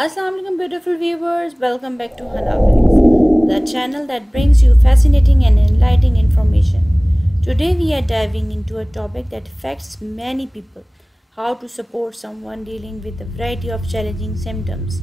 Assalamualaikum beautiful viewers, welcome back to Hana the channel that brings you fascinating and enlightening information. Today we are diving into a topic that affects many people, how to support someone dealing with a variety of challenging symptoms.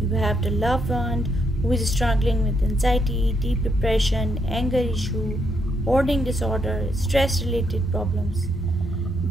You have the loved one who is struggling with anxiety, deep depression, anger issue, hoarding disorder, stress related problems,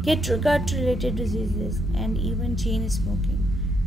gut related diseases and even chain smoking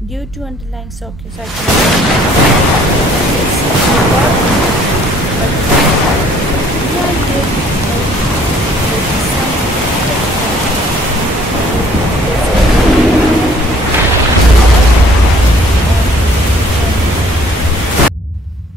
due to underlying psychological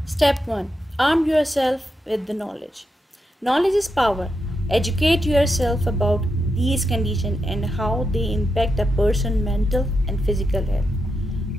Step 1 Arm yourself with the knowledge. Knowledge is power. Educate yourself about these conditions and how they impact a person's mental and physical health.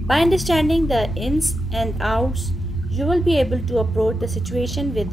By understanding the ins and outs, you will be able to approach the situation with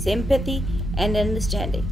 sympathy and understanding.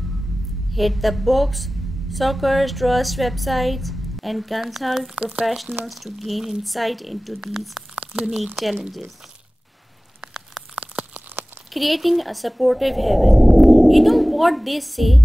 Hit the books, soccer, trust websites, and consult professionals to gain insight into these unique challenges. Creating a supportive haven. You know what they say?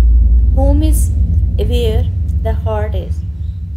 Home is where the heart is.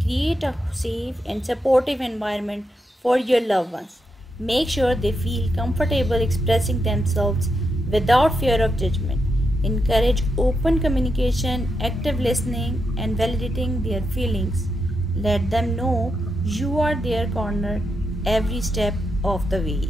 Create a safe and supportive environment for your loved ones. Make sure they feel comfortable expressing themselves without fear of judgment. Encourage open communication, active listening, and validating their feelings. Let them know you are their corner every step of the way.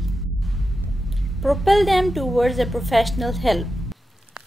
Propel them towards a professional help.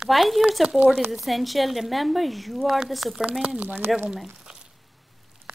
While your support is essential, remember you are the Superman and Wonder Woman.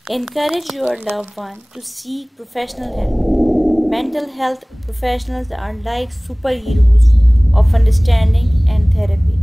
Encourage your loved one to seek professional help. Mental health professionals are like superheroes of understanding and therapy.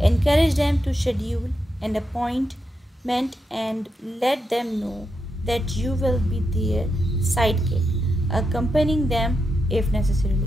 Encourage them to schedule an appointment and let them know that you will be their sidekick, accompanying them if necessary.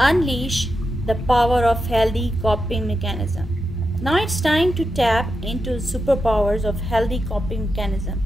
Unleash the power of healthy coping mechanism. Now it's time to tap into superpowers of healthy coping mechanism.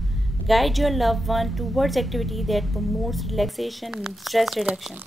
Guide your loved one towards activity that promotes relaxation and stress reduction.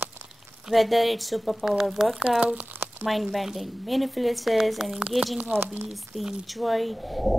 Whether it's superpower workout, mind-bending manipulations, and engaging hobbies they enjoy,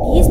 these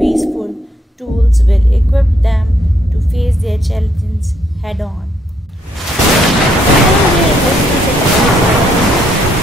peaceful tools will equip them to face their challenges head-on.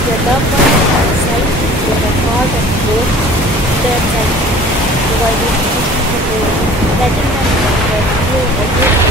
Your loved one is with a heart and both their sight, providing emotional support, letting them know that you are good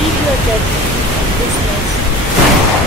Leave your judgment and business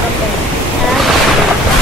company as you are not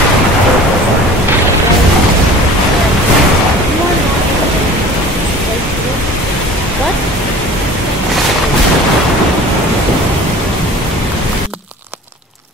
but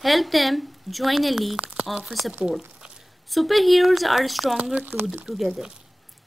help them join a league of support. Superheroes are stronger to together.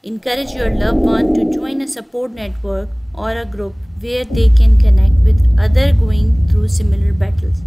Encourage your loved one to join a support network or a group where they can connect with other going through similar battles.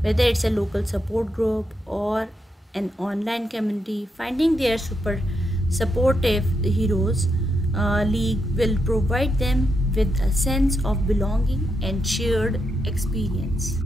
Whether it's a local support group or an online community, finding their super supportive heroes uh, league will provide them with a sense of belonging and shared experience.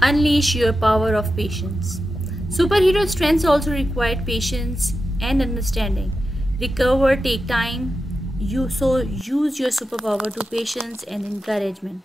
Unleash your power of patience. Superhero strengths also require patience and understanding. Recover take time. You so use your superpower to patience and encouragement.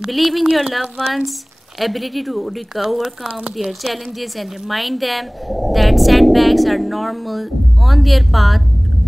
Believe in your loved ones' ability to overcome their challenges and remind them that setbacks are normal on their path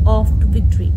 of victory.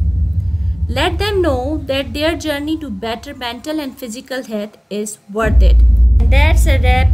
Let them know that their journey to better mental and physical health is worth it. And that's a wrap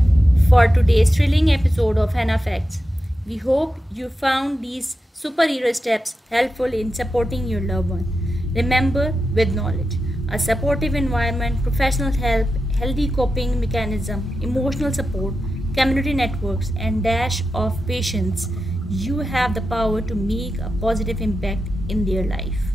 for today's thrilling episode of Hana Facts. We hope you found these superhero steps helpful in supporting your loved one. Remember, with knowledge, a supportive environment, professional help, healthy coping mechanism, emotional support, community networks, and dash of patience, you have the power to make a positive impact in their life.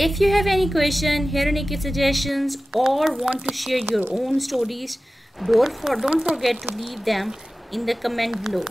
If you have any question, hear any suggestions, or want to share your own stories, don't, for, don't forget to leave them in the comment below.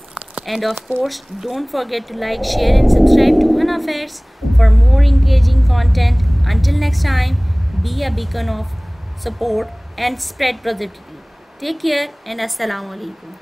And of course, don't forget to like, share and subscribe to Hana Facts for more engaging content. Until next time, be a beacon of support and spread positivity. Take care and Assalamu alaikum.